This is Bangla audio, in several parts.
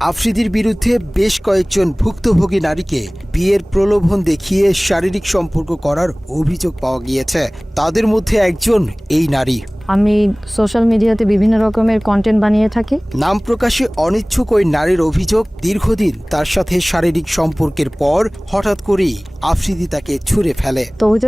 আফ্রিদির বিরুদ্ধে বেশ কয়েকজন ভুক্তভোগী নারীকে বিয়ের প্রলোভন দেখিয়ে শারীরিক সম্পর্ক করার অভিযোগ পাওয়া গিয়েছে। তাদের মধ্যে একজন এই নারী। আমি সোশ্যাল মিডিয়াতে বিভিন্ন রকমের কন্টেন্ট বানিয়ে থাকি। নাম প্রকাশে অনিচ্ছুক ওই নারীর অভিযোগ দীর্ঘদিন তার সাথে শারীরিক সম্পর্কের পর হঠাৎ করেই আফ্রিদি তাকে ছুঁড়ে ফেলে। তো ওই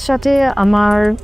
সাথে আমার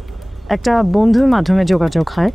একটা বন্ধুর মাধ্যমে যোগাযোগ হয়।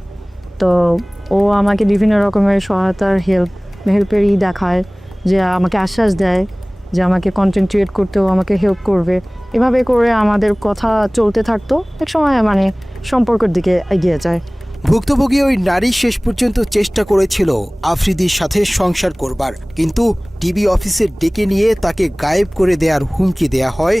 তো ও আমাকে বিভিন্ন রকমের সহায়তার হেল্প হেল্পেরই দেখায়, যে আমাকে আশ্বাস দেয়, যে আমাকে কন্টেন্ট ক্রিয়েট করতেও আমাকে হেল্প করবে। এভাবে করে আমাদের কথা চলতে থাকতো, এক সময় মানে সম্পর্কের দিকে এগিয়ে যায়। ভুক্তভোগী ওই নারী শেষ পর্যন্ত চেষ্টা করেছিল আফ্রিদির সাথে সংসার করবার। কিন্তু টিভি অফিসে ডেকে নিয়ে তাকে গায়েব করে দেওয়ার হুমকি দেয়া হয়।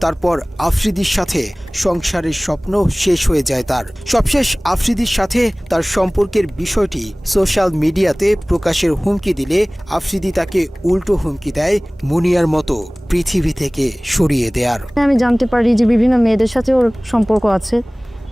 তারপর আফ্রিদির সাথে সংসারের স্বপ্ন শেষ হয়ে যায় তার। সবশেষ আফ্রিদির সাথে তার সম্পর্কের বিষয়টি সোশ্যাল মিডিয়াতে প্রকাশের হুমকি দিলে আফ্রিদি তাকে উল্টো হুমকি দেয় মুনিয়ার মতো পৃথিবী থেকে সরিয়ে দেয়ার। আমি জানতে পারি যে বিভিন্ন মেয়েদের সাথে ওর সম্পর্ক আছে।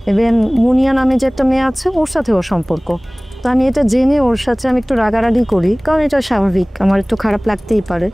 ইভেন মুনিয়া নামে যে একটা মেয়ে আছে, ওর সাথে ওর সম্পর্ক। তো আমি এটা জেনে ওর সাথে আমি একটু রাগারাগি করি, কারণ এটা স্বাভাবিক। আমার একটু খারাপ লাগতেই পারে।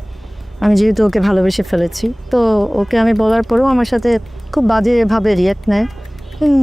আমি যেহেতু ওকে ভালোবেসে ফেলেছি, তো ওকে আমি বলার পরেও আমার সাথে খুব বাজেভাবে রিয়াক্ট নেয়।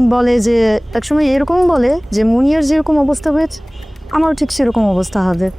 বলে যে, একসময় এরকম বলে যে, মুনিয়ার যেরকম অবস্থা হয়েছে, আমারও ঠিক সেরকম অবস্থা হবে।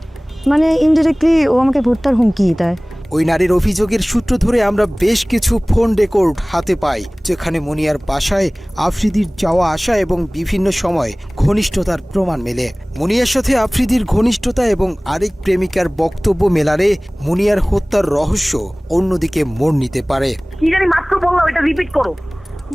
মানে ইনডিরেক্টলি ও আমাকে ভোটটার হুমকি দেয়। ওই নারীর অভিযোগের সূত্র ধরে আমরা বেশ কিছু ফোন রেকর্ড হাতে পাই যেখানে মুনিয়ার বাসায় আফ্রিদির যাওয়া আসা এবং বিভিন্ন সময় ঘনিষ্ঠতার প্রমাণ মেলে। মুনিয়ার সাথে আফ্রিদির ঘনিষ্ঠতা এবং আরেক প্রেমিকার বক্তব্য মেলারে মুনিয়ার হত্যার রহস্য অন্যদিকে মোড় নিতে পারে। কি জানি মাত্র বললাম এটা রিপিট করো।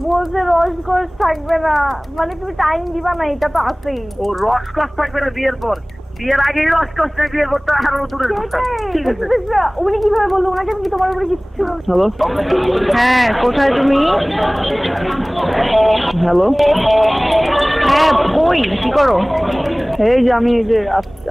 বলছে রসকস থাকবে না। মানে তুমি টাইম দিবা না এটা তো আছেই। ও রস কস থাকবে না বিয়ের পর? বিয়ের আগেই রস কস না বিয়ের পর তো আরও দূরে ঠিক আছে। উনি কীভাবে বলল? ওনাকে আমি কি তোমার উপরে কিচ্ছু? হ্যালো? হ্যাঁ কোথায় তুমি? হ্যালো? হ্যাঁ কই? কি করো? এই যে আমি এই যে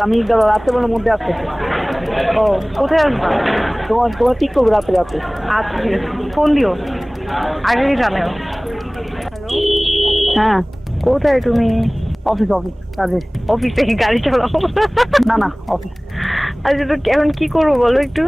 আমি দাদা রাত্রেবেলার মধ্যে আসতে ও কোথায় আসবা? তোমার তোমার ঠিক করব রাত্রে রাতে আচ্ছা ঠিক আছে। ফোন দিও। আগে জানাও। হ্যাঁ। কোথায় তুমি? অফিস অফিস কাজে অফিসে গাড়ি চালাও। না না অফিস আচ্ছা তো এখন কি করব বলো একটু?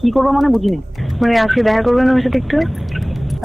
কি করব মানে বুঝিনি। মানে আজকে দেখা করবেন আমার সাথে একটু?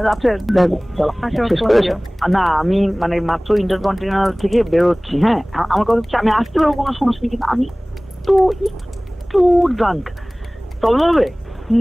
রাত্রে আচ্ছা, না আমি মানে মাত্র ইন্টারকন্টিনেন্টাল থেকে বেরোচ্ছি হ্যাঁ? আমার কথা হচ্ছে আমি আসতে পারব কোনো সমস্যা নেই কিন্তু আমি তো একটু ড্রাঙ্ক প্রবলেম হবে?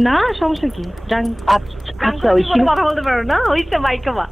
না সমস্যা কি? ড্রাঙ্ক আচ্ছা আচ্ছা ওই কথা বলতে পারো না হইছে বাইকা বা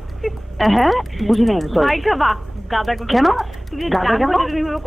হ্যাঁ বুঝি নাই সরি বাইকা বা গাদা কেন? তুমি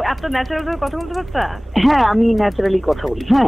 এত ন্যাচারাল ভাবে কথা বলতে পারতা? হ্যাঁ আমি ন্যাচারালি কথা বলি হ্যাঁ।